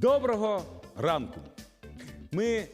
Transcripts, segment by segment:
Доброго ранку! Ми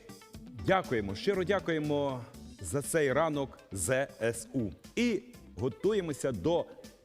дякуємо, щиро дякуємо за цей ранок ЗСУ і готуємося до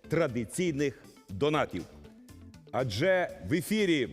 традиційних донатів. Адже в ефірі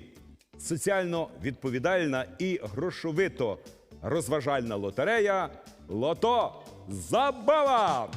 соціально відповідальна і грошовито розважальна лотерея Лото Забава!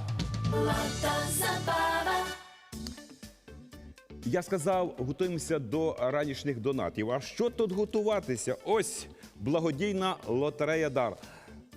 Я сказав, готуємося до ранішніх донатів. А що тут готуватися? Ось благодійна лотерея Дар.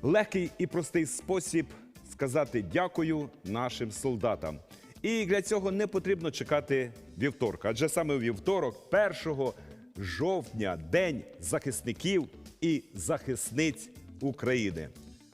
Легкий і простий спосіб сказати дякую нашим солдатам. І для цього не потрібно чекати вівторка, адже саме вівторок, 1 жовтня, День захисників і захисниць України.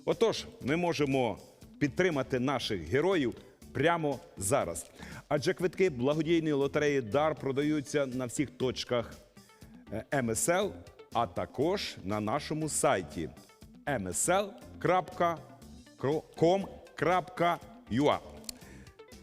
Отож, ми можемо підтримати наших героїв прямо зараз. Адже квитки благодійної лотереї Дар продаються на всіх точках е, МСЛ, а також на нашому сайті msl.com.ua.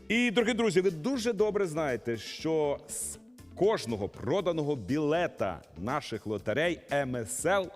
І, дорогі друзі, ви дуже добре знаєте, що з кожного проданого білета наших лотерей МСЛ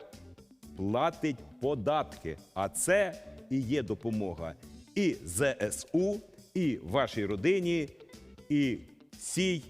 платить податки. А це і є допомога і ЗСУ, і вашій родині, і всій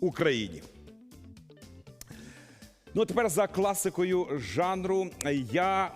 Україні. Ну, тепер за класикою жанру я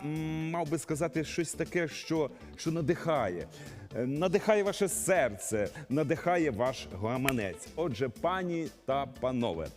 мав би сказати щось таке, що, що надихає. Е, Надихає ваше серце, надихає ваш гаманець. Отже, пані та панове,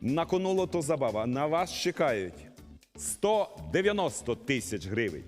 на кону лото забава на вас чекають 190 тисяч гривень,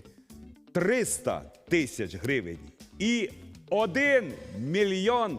300 тисяч гривень і 1 мільйон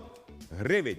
гривень.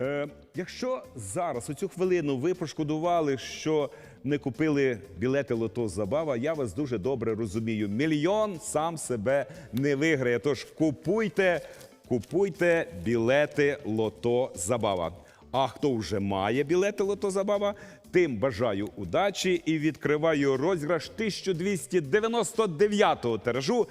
Е, якщо зараз, у цю хвилину, ви пошкодували, що не купили білети Лото Забава, я вас дуже добре розумію. Мільйон сам себе не виграє. Тож купуйте, купуйте білети Лото Забава. А хто вже має білети Лото Забава, тим бажаю удачі і відкриваю розіграш 1299-го тиражу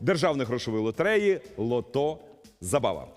Державної грошової лотереї Лото Забава.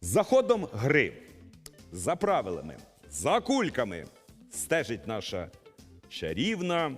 За ходом гри за правилами, за кульками стежить наша чарівна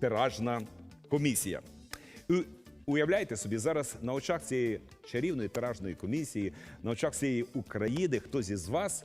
тиражна комісія. Уявляєте собі, зараз на очах цієї чарівної тиражної комісії, на очах цієї України, хтось із вас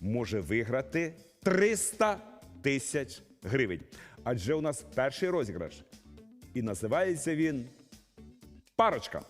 може виграти 300 тисяч гривень. Адже у нас перший розіграш. І називається він Парочка.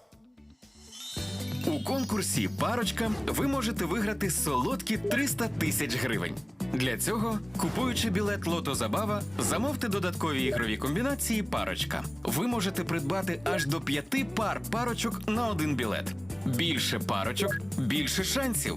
У конкурсі Парочка ви можете виграти солодкі 300 тисяч гривень. Для цього, купуючи білет Лото Забава, замовте додаткові ігрові комбінації Парочка. Ви можете придбати аж до п'яти пар парочок на один білет. Більше парочок, більше шансів.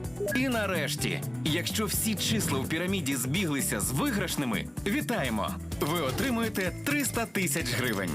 І нарешті, якщо всі числа в піраміді збіглися з виграшними, вітаємо! Ви отримуєте 300 тисяч гривень.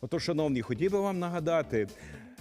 Отож, шановні, хотів би вам нагадати,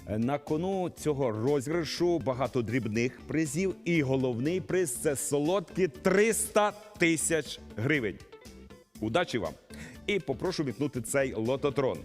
е, на кону цього розіграшу багато дрібних призів, і головний приз це солодкі 300 тисяч гривень. Удачі вам! І попрошу вікнути цей лототрон.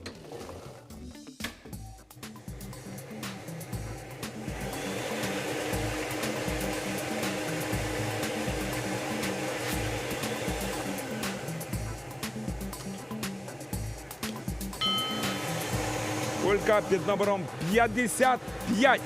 Під номером 55.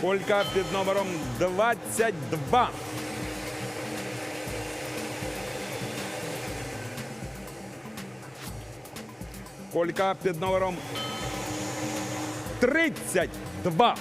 Кулька під номером 22. Колька під номером 32.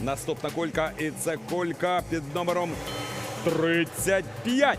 Наступна колька, і це колька під номером 35.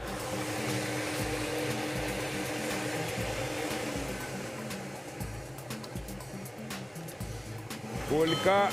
Кулька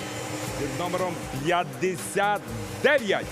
під номером 59.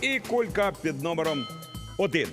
І кулька під номером 1.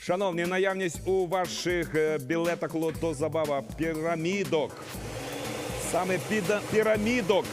Шановні, наявність у ваших е, білетах лото забава пірамідок. Саме під пірамідок.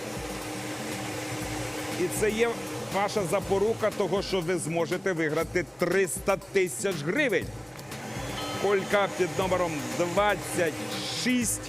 І це є ваша запорука того, що ви зможете виграти 300 тисяч гривень. Колька під номером 26.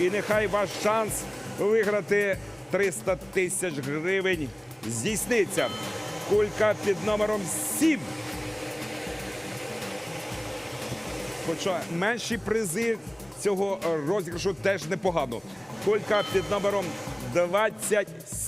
І нехай ваш шанс виграти 300 тисяч гривень здійсниться. Кулька під номером 7. Хоча менші призи цього розіграшу теж непогано. Колька під номером 27.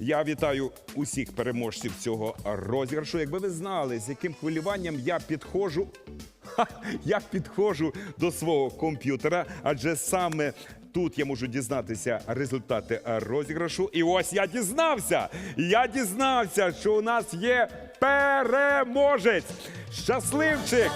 Я вітаю усіх переможців цього розіграшу. Якби ви знали, з яким хвилюванням я підходжу, Ха, я підходжу до свого комп'ютера, адже саме тут я можу дізнатися результати розіграшу. І ось я дізнався. Я дізнався, що у нас є переможець. Щасливчик!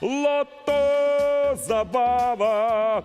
Лото забава.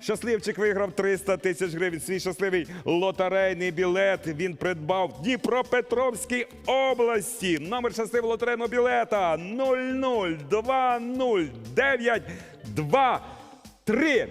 Щасливчик виграв 300 тисяч гривень. Свій щасливий лотерейний білет він придбав в Дніпропетровській області. Номер щасливого лотерейного білета 00209923.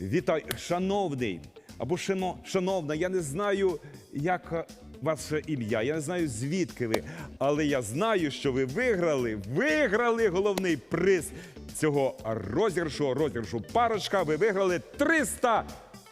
Вітаю, шановний або шано, шановна. Я не знаю, як е, ваше ім'я. Я не знаю, звідки ви, але я знаю, що ви виграли. Виграли головний приз цього розіграшу, розіграшу парочка. Ви виграли 300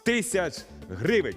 тисяч гривень.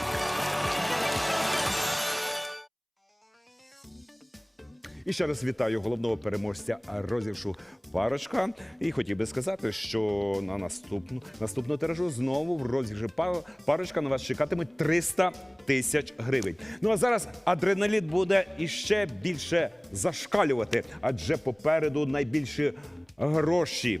І ще раз вітаю головного переможця розіграшу парочка. І хотів би сказати, що на наступну наступну тиражу знову в розіграші па- парочка на вас чекатимуть 300 тисяч гривень. Ну а зараз адреналін буде іще більше зашкалювати, адже попереду найбільші гроші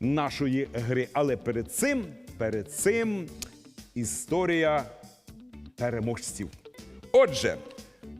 нашої гри. Але перед цим, перед цим історія переможців. Отже,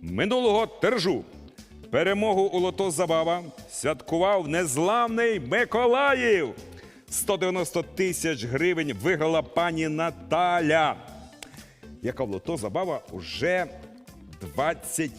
минулого тиражу перемогу у лото Забава святкував незламний Миколаїв. 190 тисяч гривень виграла пані Наталя, яка в лото Забава уже 20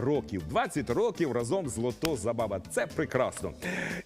років. 20 років разом з лото Забава. Це прекрасно.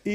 І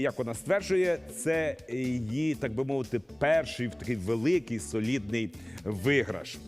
як вона стверджує, це її, так би мовити, перший такий великий солідний виграш.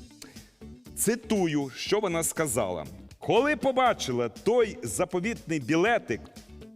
Цитую, що вона сказала. Коли побачила той заповітний білетик,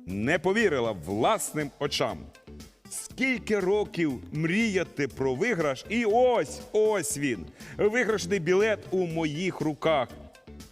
не повірила власним очам. Скільки років мріяти про виграш, і ось ось він. Виграшний білет у моїх руках.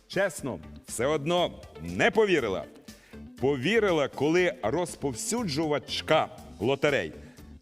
Чесно, все одно не повірила. Повірила, коли розповсюджувачка лотерей,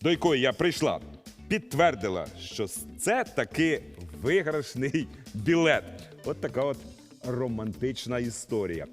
до якої я прийшла, підтвердила, що це таки виграшний білет. От така от романтична історія.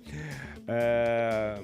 Е,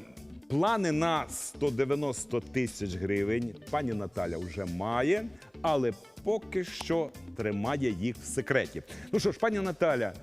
плани на 190 тисяч гривень пані Наталя вже має, але поки що тримає їх в секреті. Ну що ж, пані Наталя,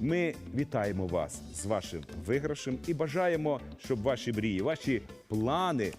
ми вітаємо вас з вашим виграшем і бажаємо, щоб ваші мрії, ваші плани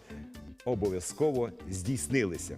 обов'язково здійснилися.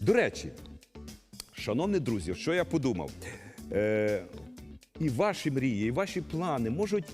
До речі, шановні друзі, що я подумав? Е, і ваші мрії, і ваші плани можуть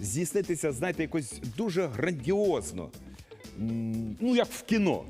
здійснитися, знаєте, якось дуже грандіозно, ну як в кіно,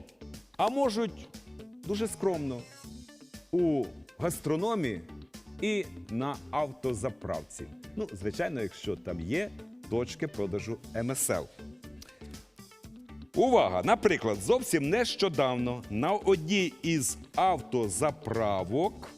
а можуть дуже скромно у гастрономії і на автозаправці. Ну, звичайно, якщо там є точки продажу МСЛ. Увага! Наприклад, зовсім нещодавно на одній із автозаправок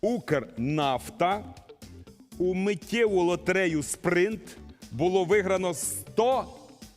Укрнафта у миттєву лотерею Спринт було виграно 100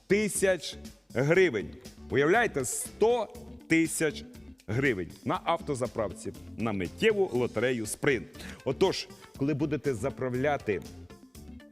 тисяч гривень. Уявляєте, 100 тисяч гривень на автозаправці на миттєву лотерею Спринт. Отож, коли будете заправляти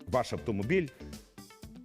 ваш автомобіль,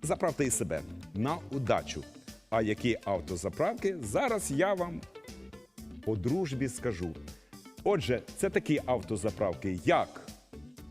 заправте і себе на удачу. А які автозаправки зараз я вам по дружбі скажу. Отже, це такі автозаправки, як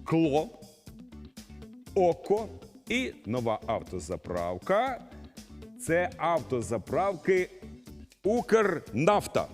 Кло, Око і нова автозаправка Це автозаправки Укрнафта.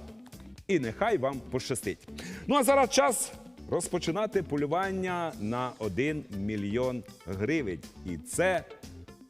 І нехай вам пощастить. Ну а зараз час розпочинати полювання на 1 мільйон гривень. І це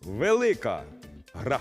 велика гра.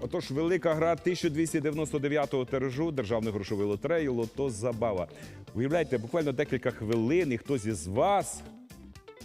Отож, велика гра 1299-го тиражу державної грошової лотереї Лото Забава. Уявляєте, буквально декілька хвилин і хтось із вас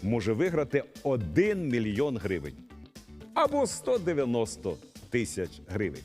може виграти 1 мільйон гривень або 190 тисяч гривень.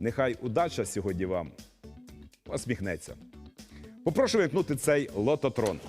Нехай удача сьогодні вам посміхнеться. Попрошу вимкнути цей лототрон.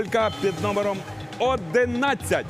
Колька під номером 11.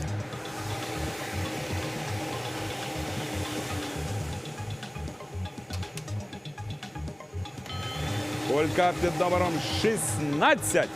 Колька під номером 16.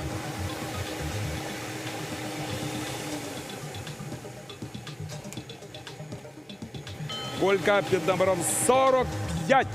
Колька під номером 45.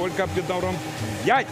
Колька під номером 5.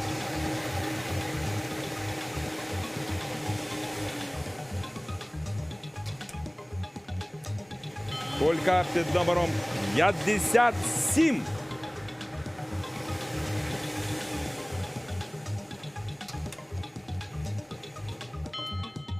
Колька під номером 57.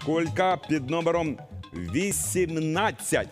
Колька під номером 18.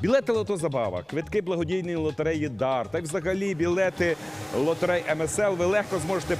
Білети Лото Забава, квитки благодійної лотереї Дар та й взагалі білети лотерей МСЛ ви легко зможете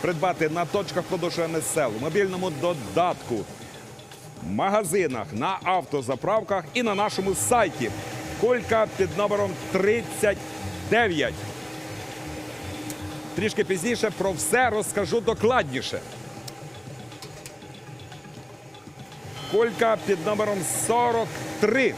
придбати на точках продажу МСЛ, в мобільному додатку, магазинах, на автозаправках і на нашому сайті. Колька під номером 39. Трішки пізніше про все розкажу докладніше. Колька під номером 43.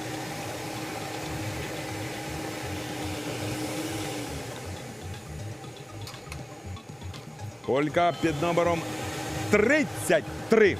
Колька під номером 33.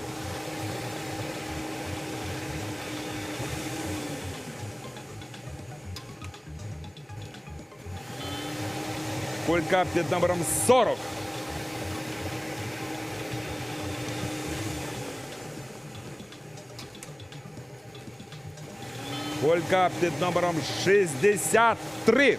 Колька під номером 40. Колька під номером 63.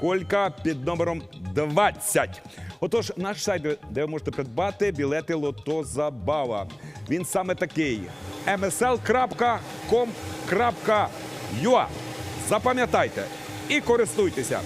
Колька під номером 20. Отож, наш сайт, де ви можете придбати білети Лото Забава. Він саме такий: msl.com.ua. Запам'ятайте і користуйтеся.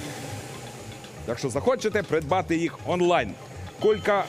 Якщо захочете придбати їх онлайн. Колька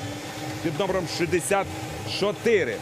під номером 64.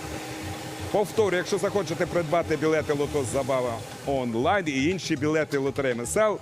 Повторюю, якщо захочете придбати білети Лото Забава онлайн і інші білети лотереї МСЛ,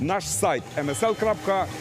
наш сайт msl.com.ua.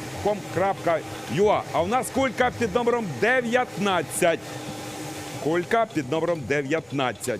А у нас кулька під номером 19. Кулька під номером 19.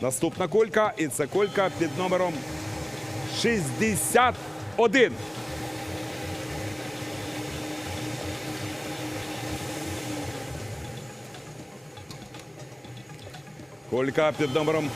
Наступна кулька, і це кулька під номером 61. Колька під номером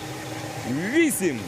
8.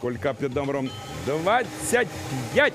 Колька під номером 25.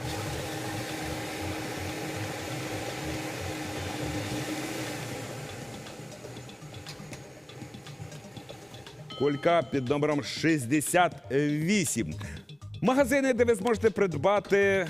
Колька під номером 68. Магазини, де ви зможете придбати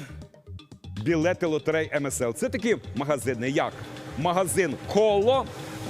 білети лотерей МСЛ. Це такі магазини, як магазин Коло,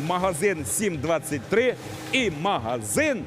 магазин 723 і магазин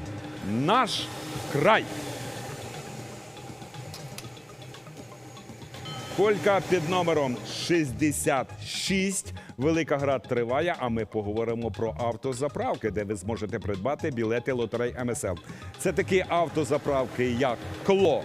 Наш край. Колька під номером 66. Велика гра триває, а ми поговоримо про автозаправки, де ви зможете придбати білети лотерей МСЛ. Це такі автозаправки, як Кло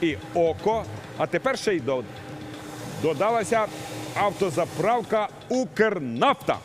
і Око. А тепер ще й до додалася автозаправка Укрнафта.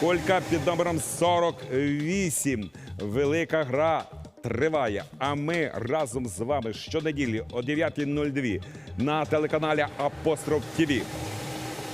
Колька під номером 48. Велика гра триває. А ми разом з вами щонеділі о 9.02 на телеканалі Апостроф ТВ,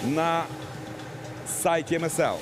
на сайті МСЛ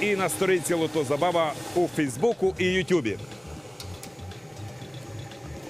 і на сторінці Лото Забава у Фейсбуку і Ютубі.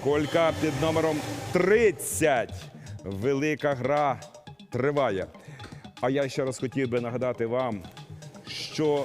Колька під номером 30. Велика гра триває. А я ще раз хотів би нагадати вам, що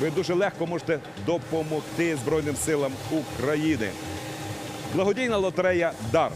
ви дуже легко можете допомогти Збройним силам України. Благодійна лотерея Дар.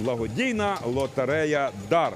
Благодійна лотерея Дар.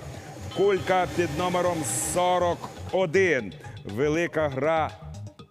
Кулька під номером 41. Велика гра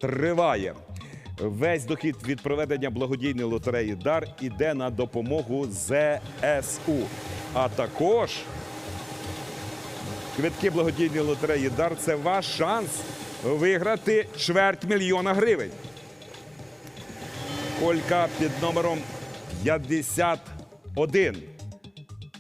триває. Весь дохід від проведення благодійної лотереї Дар іде на допомогу ЗСУ. А також квитки благодійної лотереї Дар це ваш шанс виграти чверть мільйона гривень. Колька під номером 51.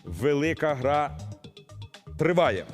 Велика гра триває.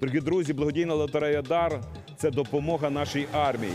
Дорогі друзі, благодійна лотерея Дар це допомога нашій армії.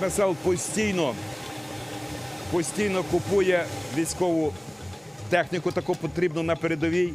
МСЛ постійно, постійно купує військову техніку, таку потрібну на передовій,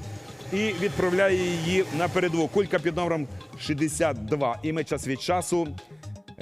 і відправляє її на передову. Кулька під номером 62. І ми час від часу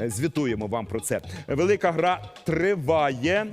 е, звітуємо вам про це. Велика гра триває.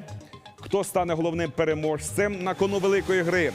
Хто стане головним переможцем на кону великої гри?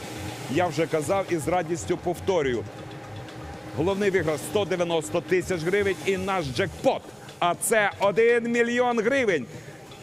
Я вже казав і з радістю повторюю. Головний виграв 190 тисяч гривень і наш джекпот. А це 1 мільйон гривень.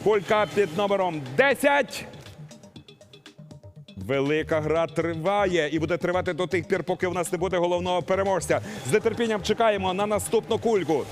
Кулька під номером 10. Велика гра триває і буде тривати до тих пір, поки в нас не буде головного переможця. З нетерпінням чекаємо на наступну кульку.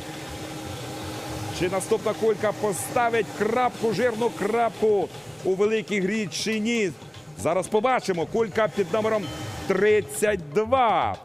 Чи наступна кулька поставить крапку, жирну крапку у великій грі чи ні? Зараз побачимо. Кулька під номером 32.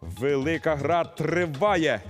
Велика гра триває.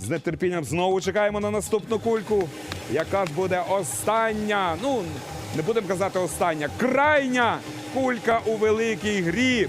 З нетерпінням знову чекаємо на наступну кульку. Яка ж буде остання? Ну, не будемо казати остання. Крайня кулька у великій грі.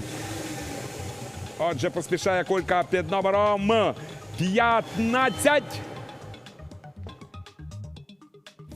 Отже, поспішає кулька під номером 15.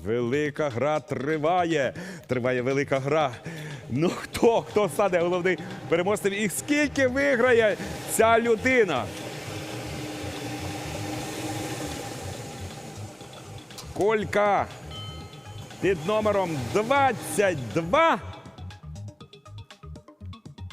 Велика гра триває. Триває велика гра. Ну хто? Хто стане головний переможцем? І скільки виграє ця людина? Колька під номером 22.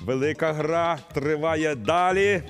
Велика гра триває далі.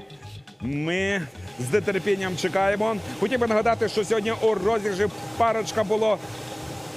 Ми з нетерпінням чекаємо. Хотів би нагадати, що сьогодні у розіграші парочка було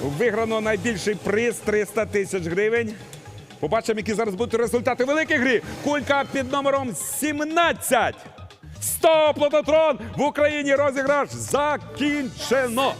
виграно найбільший приз 300 тисяч гривень. Побачимо, які зараз будуть результати великої гри. Кулька під номером 17. Стоп, лототрон! В Україні розіграш закінчено.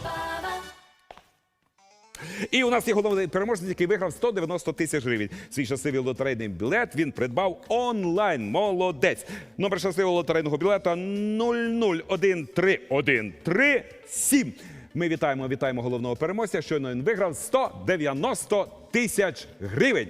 І у нас є головний переможець, який виграв 190 тисяч гривень. Свій щасливий лотерейний білет він придбав онлайн. Молодець. Номер щасливого лотерейного білета 0013137. Ми вітаємо, вітаємо головного переможця. Щойно він виграв 190 тисяч гривень.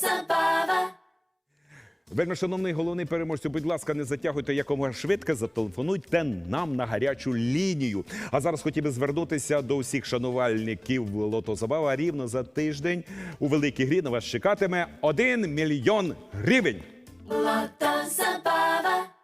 Zabava. Вельми шановний головний переможцю, будь ласка, не затягуйте якомога швидко, зателефонуйте нам на гарячу лінію. А зараз хотів би звернутися до усіх шанувальників Лото Забава. Рівно за тиждень у великій грі на вас чекатиме 1 мільйон гривень. Lota Zabava.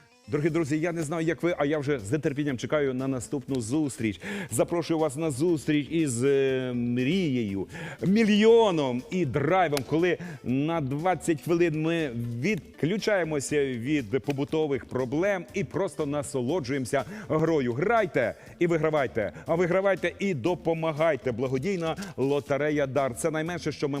Дорогі друзі, я не знаю, як ви, а я вже з нетерпінням чекаю на наступну зустріч. Запрошую вас на зустріч із е, мрією, мільйоном і драйвом, коли на 20 хвилин ми відключаємося від побутових проблем і просто насолоджуємося грою. Грайте і вигравайте, а вигравайте і допомагайте. Благодійна лотерея Дар. Це найменше, що ми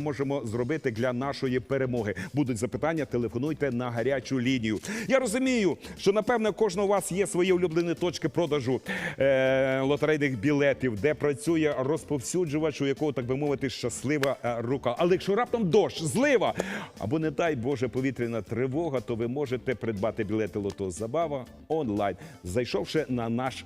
можемо зробити для нашої перемоги. Будуть запитання, телефонуйте на гарячу лінію. Я розумію, що напевне кожного у вас є свої улюблені точки продажу е, лотерейних білетів, де працює розповсюджувач, у якого, так би мовити, щаслива е, рука. Але якщо раптом дощ, злива або не дай Боже повітряна тривога, то ви можете придбати білети Лото Забава онлайн, зайшовши на наш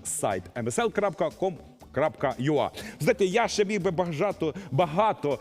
сайт msl.com.ua. Знаєте, я ще міг би багато, багато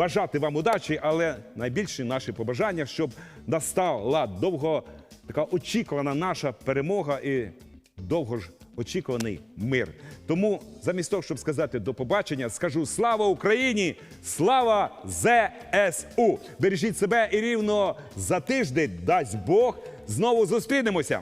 бажати вам удачі, але найбільше наші побажання, щоб настала довго така очікувана наша перемога і довго ж очікуваний мир. Тому замість того, щоб сказати до побачення, скажу слава Україні! Слава ЗСУ! Бережіть себе і рівно за тиждень, дасть Бог, знову зустрінемося.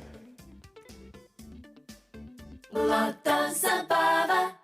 Lata Zabava.